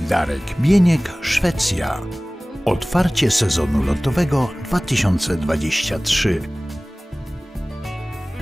Darek Bieniek, Szwecja. Otwarcie sezonu lotowego 2023.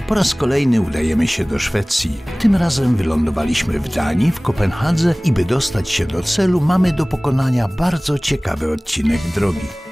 Po raz kolejny udajemy się do Szwecji. Tym razem wylądowaliśmy w Danii, w Kopenhadze i by dostać się do celu mamy do pokonania bardzo ciekawy odcinek drogi.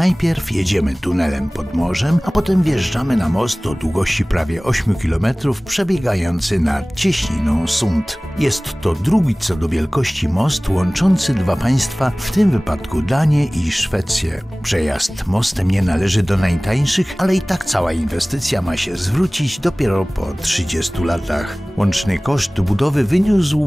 Najpierw jedziemy tunelem pod morzem, a potem wjeżdżamy na most o długości prawie 8 km przebiegający nad cieśniną Sund. Jest to drugi co do wielkości most łączący dwa państwa, w tym wypadku Danię i Szwecję. Przejazd mostem nie należy do najtańszych, ale i tak cała inwestycja ma się zwrócić dopiero po 30 latach. Łączny koszt budowy wyniósł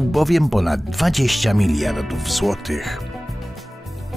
bowiem ponad 20 miliardów złotych.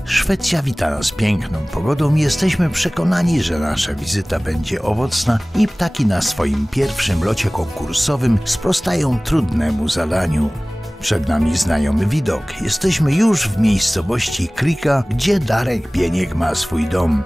Szwecja wita nas piękną pogodą jesteśmy przekonani, że nasza wizyta będzie owocna i ptaki na swoim pierwszym locie konkursowym sprostają trudnemu zadaniu. Przed nami znajomy widok. Jesteśmy już w miejscowości Krika, gdzie Darek Bieniek ma swój dom.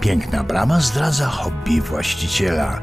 Piękna brama zdradza hobby właściciela.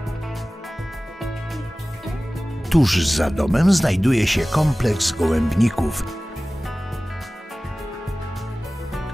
Tuż za domem znajduje się kompleks gołębników,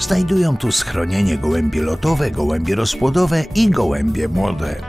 Znajdują tu schronienie gołębie lotowe, gołębie rozpłodowe i gołębie młode.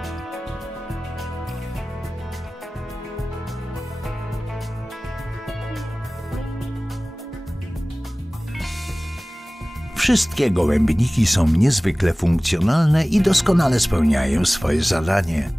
Wszystkie gołębniki są niezwykle funkcjonalne i doskonale spełniają swoje zadanie.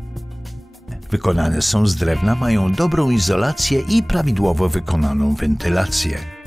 Wykonane są z drewna, mają dobrą izolację i prawidłowo wykonaną wentylację.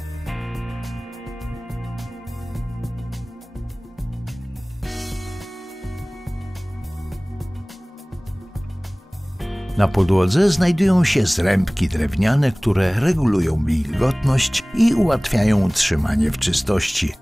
Na podłodze znajdują się zrębki drewniane, które regulują wilgotność i ułatwiają utrzymanie w czystości.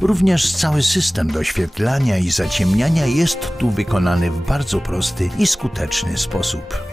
Również cały system doświetlania i zaciemniania jest tu wykonany w bardzo prosty i skuteczny sposób.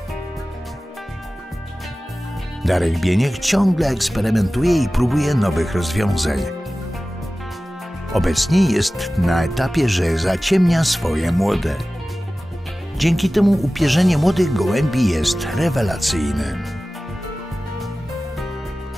Darek Bieniek ciągle eksperymentuje i próbuje nowych rozwiązań. Obecnie jest na etapie, że zaciemnia swoje młode. Dzięki temu upierzenie młodych gołębi jest rewelacyjne.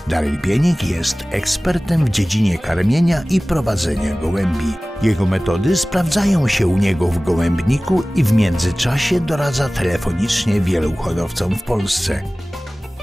Darek Bieniek jest ekspertem w dziedzinie karmienia i prowadzenia gołębi. Jego metody sprawdzają się u niego w gołębniku i w międzyczasie doradza telefonicznie wielu hodowcom w Polsce.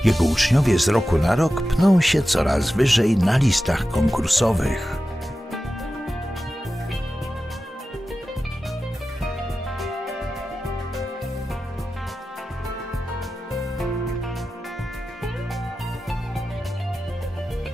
Jego uczniowie z roku na rok pną się coraz wyżej na listach konkursowych.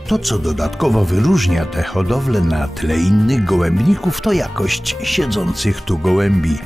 To, co dodatkowo wyróżnia te hodowle na tle innych gołębników, to jakość siedzących tu gołębi.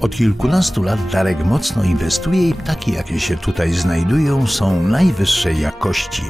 Od kilkunastu lat Darek mocno inwestuje i ptaki, jakie się tutaj znajdują, są najwyższej jakości.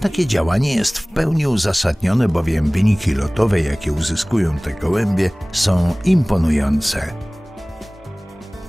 Takie działanie jest w pełni uzasadnione, bowiem wyniki lotowe, jakie uzyskują te gołębie, są imponujące.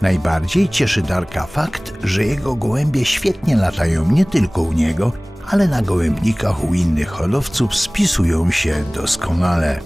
Najbardziej cieszy Darka fakt, że jego gołębie świetnie latają nie tylko u niego, ale na gołębnikach u innych hodowców spisują się doskonale.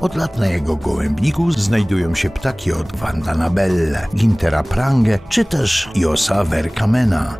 Od lat na jego gołębniku znajdują się ptaki od Vandanabelle, Gintera Prange czy też Josa Verkamena.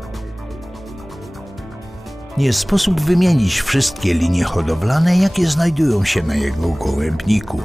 Nie sposób wymienić wszystkie linie hodowlane, jakie znajdują się na jego gołębniku.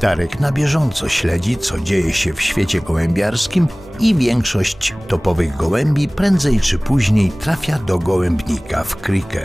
Darek na bieżąco śledzi, co dzieje się w świecie gołębiarskim i większość topowych gołębi prędzej czy później trafia do gołębnika w Krikę.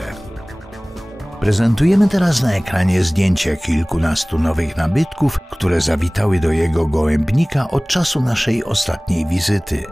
Prezentujemy teraz na ekranie zdjęcie kilkunastu nowych nabytków, które zawitały do jego gołębnika od czasu naszej ostatniej wizyty.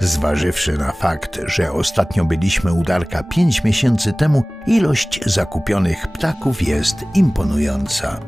Zważywszy na fakt, że ostatnio byliśmy u Darka 5 miesięcy temu, ilość zakupionych ptaków jest imponująca.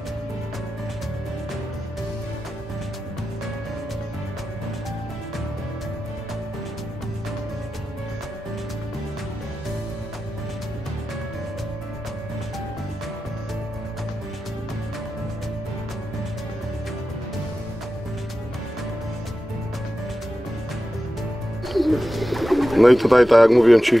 No i tutaj, tak jak mówiłem Ci,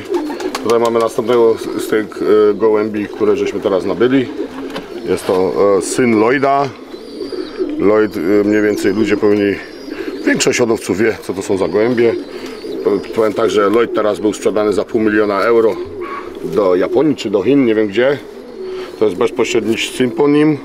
tutaj mamy następnego z, tych e, gołębi, które żeśmy teraz nabyli. Jest to e, syn Lloyda. Lloyd, e, mniej więcej ludzie powinni, większość hodowców wie, co to są za gołębie. Powiem- tak, że Lloyd teraz był sprzedany za pół miliona euro do Japonii czy do Chin, nie wiem gdzie. To jest bezpośredni syn po nim.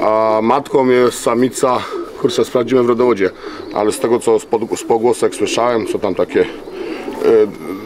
A matką jest samica, kurczę, sprawdzimy w rodowodzie, ale z tego co z, pogłosek słyszałem, co tam takie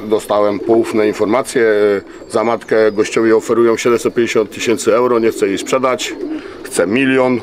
dostałem poufne informacje, e, za matkę gościowi oferują 750 tysięcy euro, nie chce jej sprzedać, chce milion.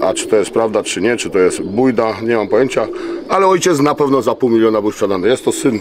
A czy to jest prawda, czy nie, czy to jest bójda, nie mam pojęcia, ale ojciec na pewno za pół miliona był sprzedany. Jest to syn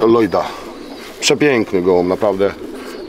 Lloyda. Przepiękny gołąb, naprawdę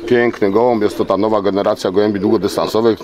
piękny gołąb. Jest to ta nowa generacja gołębi długodystansowych,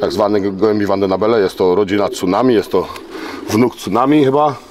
tak zwanych gołębi Van den Abele. Jest to rodzina Tsunami, jest to wnuk Tsunami chyba.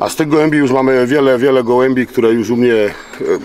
A z tych gołębi już mamy wiele, wiele gołębi, które już u mnie e,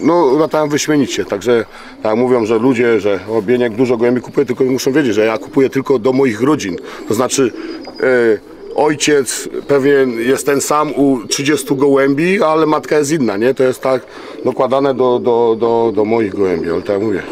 no, latają wyśmienicie. Także tak mówią, że ludzie, że o Bieniek dużo gołębi kupuje, tylko muszą wiedzieć, że ja kupuję tylko do moich rodzin. To znaczy e, ojciec pewien jest ten sam u 30 gołębi, ale matka jest inna, nie? To jest tak dokładane do, do, do, do moich gołębi, ale tak mówię,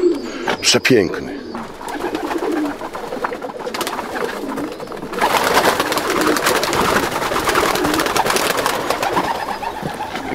przepiękny.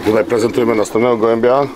Tutaj prezentujemy następnego gołębia.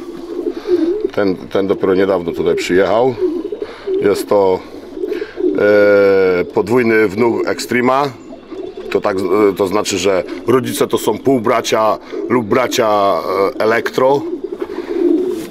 Ten, ten dopiero niedawno tutaj przyjechał. Jest to e, podwójny wnuk Extrema. To, tak, e, to znaczy, że rodzice to są półbracia lub bracia e, Elektro.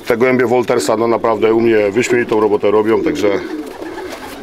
Te gołębie Woltersa no naprawdę u mnie wyśmienitą robotę robią, także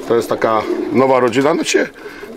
to jest taka nowa rodzina. Znaczy,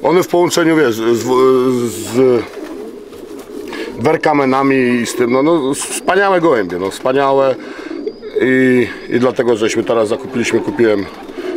one w połączeniu wiesz, z, z werkamenami i z tym, no, no wspaniałe gołębie, no wspaniałe i, i dlatego żeśmy teraz zakupiliśmy, kupiłem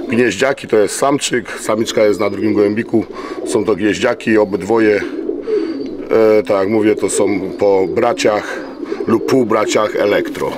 gnieździaki, to jest samczyk, samiczka jest na drugim gołębiku, są to gnieździaki, obydwoje, e, tak jak mówię, to są po braciach lub półbraciach elektro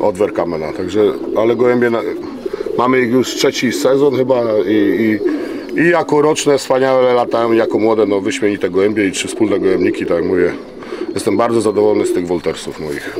od werkamena, także, ale gołębie, na, mamy już trzeci sezon chyba i, i i jako roczne wspaniałe latają, jako młode, no wyśmienite gołębie i trzy wspólne gołębniki, tak jak mówię. Jestem bardzo zadowolony z tych Woltersów moich.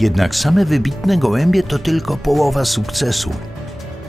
Jednak same wybitne gołębie to tylko połowa sukcesu.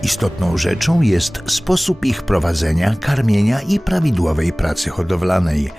Istotną rzeczą jest sposób ich prowadzenia, karmienia i prawidłowej pracy hodowlanej.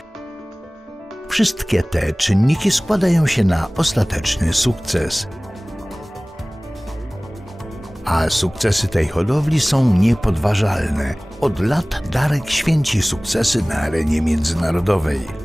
Wszystkie te czynniki składają się na ostateczny sukces. A sukcesy tej hodowli są niepodważalne. Od lat Darek święci sukcesy na arenie międzynarodowej.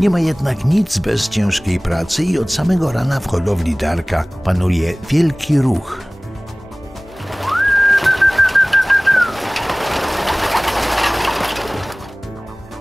Nie ma jednak nic bez ciężkiej pracy i od samego rana w hodowli Darka panuje wielki ruch.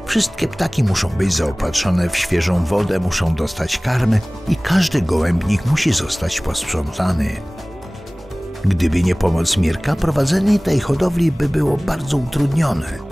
Wszystkie ptaki muszą być zaopatrzone w świeżą wodę, muszą dostać karmy i każdy gołębnik musi zostać posprzątany. Gdyby nie pomoc Mirka, prowadzenie tej hodowli by było bardzo utrudnione.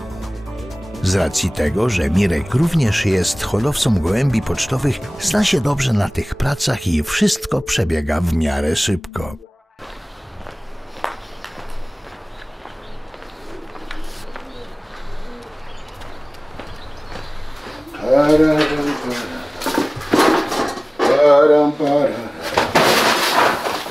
Z racji tego, że Mirek również jest hodowcą gołębi pocztowych, zna się dobrze na tych pracach i wszystko przebiega w miarę szybko.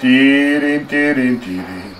Tirin, tirin, tirin.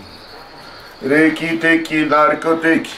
Ryki, tyki, narkotyki.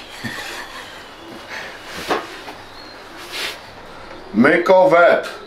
Mykowet.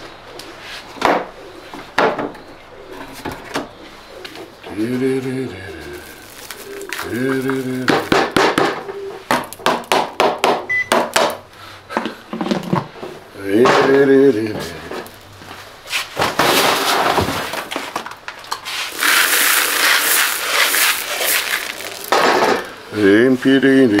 Rim, pirim, rim, rim.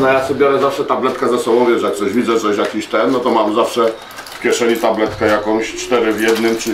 No ja sobie biorę zawsze tabletkę ze sobą, wiesz, jak coś widzę, coś jakiś ten, no to mam zawsze w kieszeni tabletkę jakąś, cztery w jednym, czy,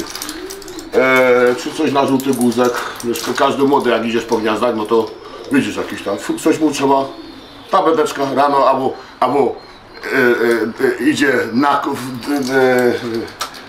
e, czy coś na żółty guzek. Wiesz, każdy młody jak idziesz po gniazdach, no to widzisz jakiś tam, coś mu trzeba, tableteczka rano, albo, albo e, e, idzie na, e,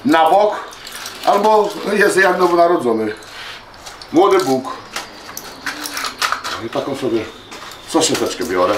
na bok, albo jest jak nowonarodzony. Młody Bóg. I taką sobie saszeteczkę biorę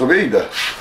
i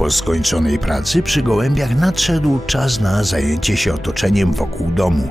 Po skończonej pracy przy gołębiach nadszedł czas na zajęcie się otoczeniem wokół domu.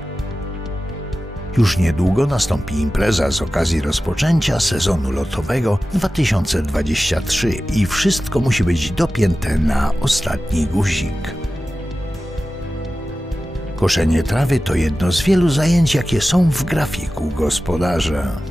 Już niedługo nastąpi impreza z okazji rozpoczęcia sezonu lotowego 2023 i wszystko musi być dopięte na ostatni guzik. Koszenie trawy to jedno z wielu zajęć, jakie są w grafiku gospodarza.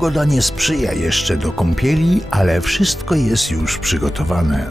Pogoda nie sprzyja jeszcze do kąpieli, ale wszystko jest już przygotowane.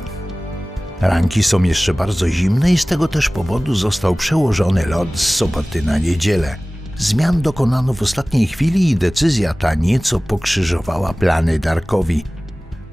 Ranki są jeszcze bardzo zimne i z tego też powodu został przełożony lot z soboty na niedzielę. Zmian dokonano w ostatniej chwili i decyzja ta nieco pokrzyżowała plany Darkowi.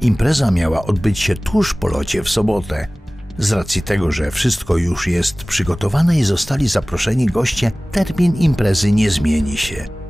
Impreza miała odbyć się tuż po locie w sobotę. Z racji tego, że wszystko już jest przygotowane i zostali zaproszeni goście, termin imprezy nie zmieni się.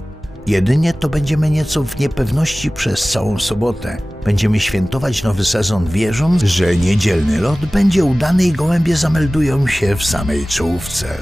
Jedynie to będziemy nieco w niepewności przez całą sobotę. Będziemy świętować nowy sezon wierząc, że niedzielny lot będzie udany i gołębie zameldują się w samej czołówce.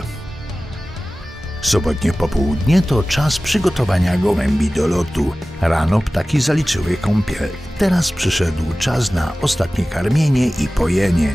Sobotnie popołudnie to czas przygotowania gołębi do lotu. Rano ptaki zaliczyły kąpiel. Teraz przyszedł czas na ostatnie karmienie i pojenie.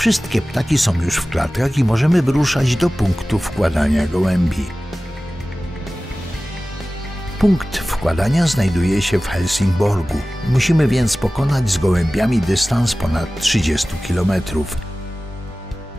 Wszystkie ptaki są już w klatkach i możemy wyruszać do punktu wkładania gołębi. Punkt wkładania znajduje się w Helsingborgu. Musimy więc pokonać z gołębiami dystans ponad 30 km.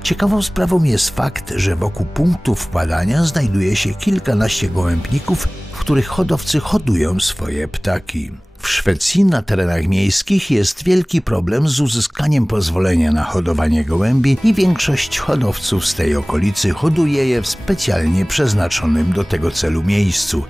Ciekawą sprawą jest fakt, że wokół punktu wkładania znajduje się kilkanaście gołębników, w których hodowcy hodują swoje ptaki. W Szwecji na terenach miejskich jest wielki problem z uzyskaniem pozwolenia na hodowanie gołębi i większość hodowców z tej okolicy hoduje je w specjalnie przeznaczonym do tego celu miejscu.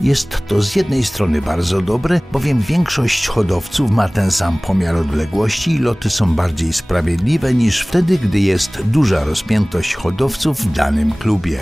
Jest to z jednej strony bardzo dobre, bowiem większość hodowców ma ten sam pomiar odległości i loty są bardziej sprawiedliwe niż wtedy, gdy jest duża rozpiętość hodowców w danym klubie.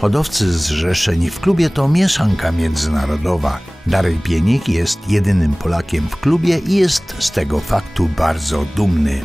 Hodowcy zrzeszeni w klubie to mieszanka międzynarodowa. Darek Pienik jest jedynym Polakiem w klubie i jest z tego faktu bardzo dumny.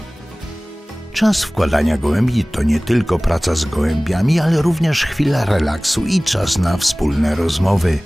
Czas wkładania gołębi to nie tylko praca z gołębiami, ale również chwila relaksu i czas na wspólne rozmowy.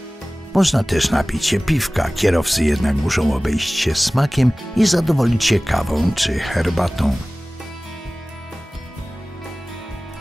Można też napić się piwka, kierowcy jednak muszą obejść się smakiem i zadowolić się kawą czy herbatą.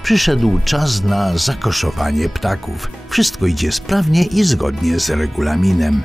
Przyszedł czas na zakoszowanie ptaków. Wszystko idzie sprawnie i zgodnie z regulaminem.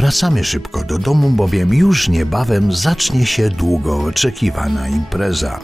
Wracamy szybko do domu, bowiem już niebawem zacznie się długo oczekiwana impreza.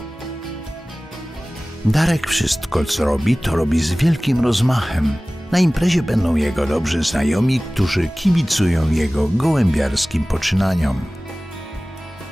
Darek wszystko, co robi, to robi z wielkim rozmachem. Na imprezie będą jego dobrzy znajomi, którzy kibicują jego gołębiarskim poczynaniom.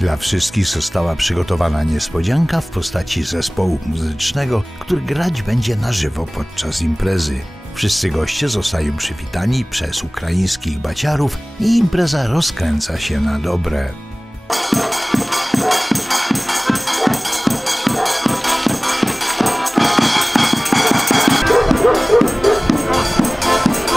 Dla wszystkich została przygotowana niespodzianka w postaci zespołu muzycznego, który grać będzie na żywo podczas imprezy. Wszyscy goście zostają przywitani przez ukraińskich baciarów i impreza rozkręca się na dobre.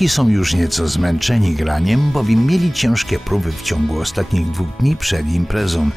Chłopaki są już nieco zmęczeni graniem, bowiem mieli ciężkie próby w ciągu ostatnich dwóch dni przed imprezą,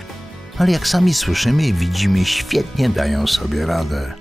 ale jak sami słyszymy i widzimy, świetnie dają sobie radę.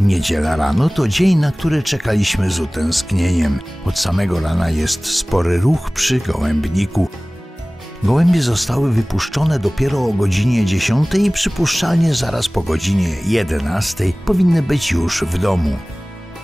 Niedziela rano to dzień, na który czekaliśmy z utęsknieniem. Od samego rana jest spory ruch przy gołębniku. Gołębie zostały wypuszczone dopiero o godzinie 10 i przypuszczalnie zaraz po godzinie 11 powinny być już w domu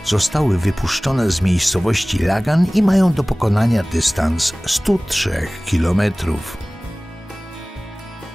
zostały wypuszczone z miejscowości Lagan i mają do pokonania dystans 103 km.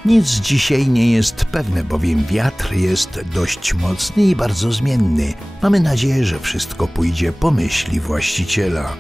Nic dzisiaj nie jest pewne, bowiem wiatr jest dość mocny i bardzo zmienny. Mamy nadzieję, że wszystko pójdzie po myśli właściciela.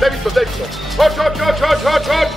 Davidson, Davidson. Koş, koş, koş, koş, koş, koş.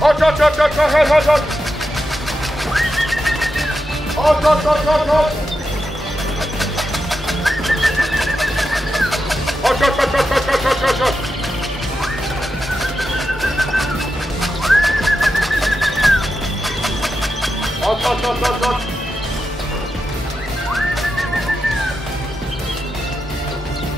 Koş, koş, koş, koş, koş, koş, koş. Koş, koş, koş, koş, koş.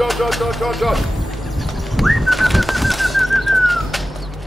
aç aç aç aç aç.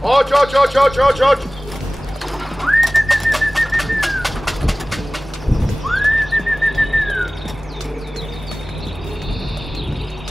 Aç aç aç aç aç aç.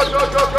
Aç aç aç.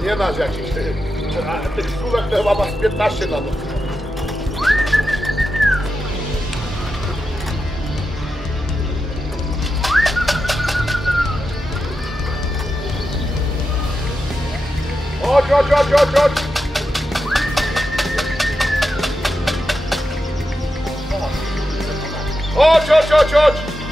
No nie nasz jakiś ty. A tych słówek to chyba masz 15 na to. Chodź, chodź, chodź, chodź, chodź.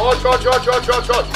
Aç aç aç aç aç aç.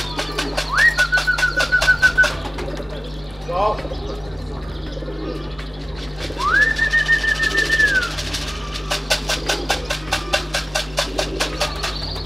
Sağ ol.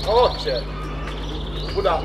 Oh be. Bu da.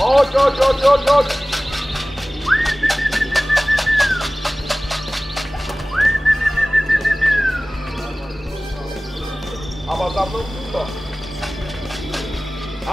Aç aç aç aç aç.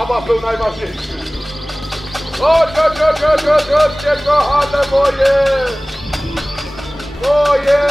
Mama był najważniejszy. Chodź, chodź, chodź, chodź, chodź, chodźcie, kochane moje! Moje!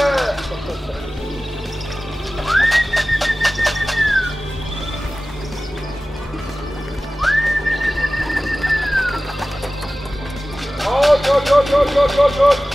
Chodź, chodź, chodź, chodź, chodź, chodź!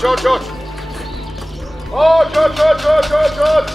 Chodź, chodź, chodź. Chodź, chodź, chodź, chodź, chodź, chodź.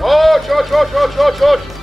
Chodź, chodź, chodź, chodź, chodź, chodź.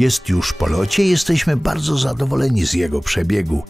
Jest już po locie, jesteśmy bardzo zadowoleni z jego przebiegu.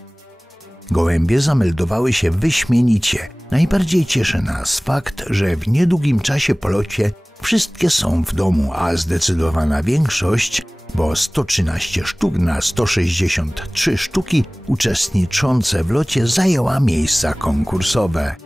Gołębie zameldowały się wyśmienicie. Najbardziej cieszy nas fakt, że w niedługim czasie po locie wszystkie są w domu, a zdecydowana większość, bo 113 sztuk na 163 sztuki uczestniczące w locie zajęła miejsca konkursowe.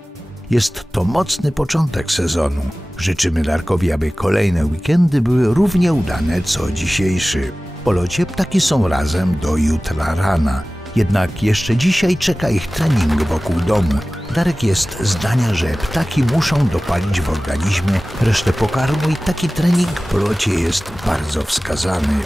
Jest to mocny początek sezonu. Życzymy Darkowi, aby kolejne weekendy były równie udane co dzisiejszy. Po locie ptaki są razem do jutra rana. Jednak jeszcze dzisiaj czeka ich trening wokół domu. Darek jest zdania, że ptaki muszą dopalić w organizmie resztę pokarmu i taki trening po locie jest bardzo wskazany.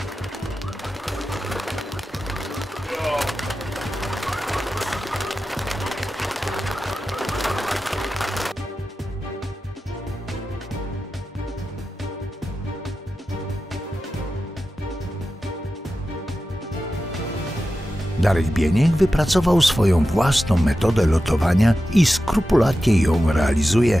Bieniek wypracował swoją własną metodę lotowania i skrupulatnie ją realizuje.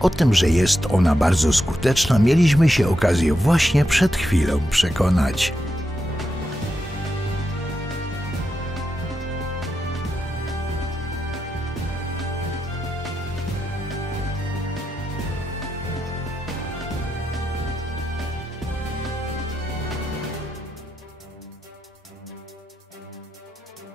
O tym, że jest ona bardzo skuteczna, mieliśmy się okazję właśnie przed chwilą przekonać.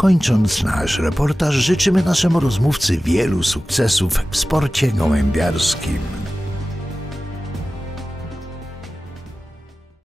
Kończąc nasz reportaż, życzymy naszemu rozmówcy wielu sukcesów w sporcie gołębiarskim.